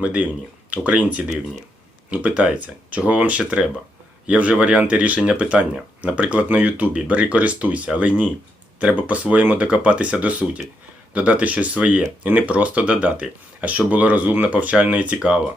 Ми дивні, українці дивні. Ну питається, чого вам ще треба? Є вже варіанти рішення питання. Наприклад, на Ютубі. Бери користуйся, але ні. Треба по-своєму докопатися до суті, додати щось своє. І не просто додати, а щоб було розумно, повчально і цікаво.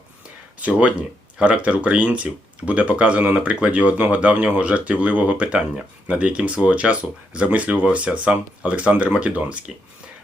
Сьогодні характер українців буде показано на прикладі одного давнього жартівливого питання, над яким свого часу замислювався сам Олександр Македонський.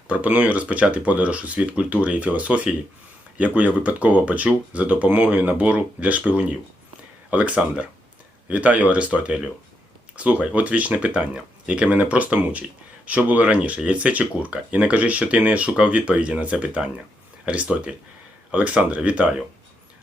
Пропоную розпочати подорож у світ культури і філософії, яку я випадково почув за допомогою набору для шпигунів. Олександр, вітаю Аристотелю. Слухай, от вічне питання, яке мене просто мучить. Що було раніше, яйце чи курка? І не кажи, що ти не шукав відповіді на це питання. Аристотель. Олександре, вітаю.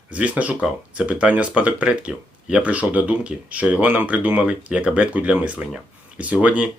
Звісно, шукав. Це питання спадок предків. Я прийшов до думки, що його нам придумали як абетку для мислення. І сьогодні,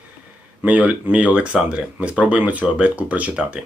мій, Олександре, ми спробуємо цю абетку прочитати.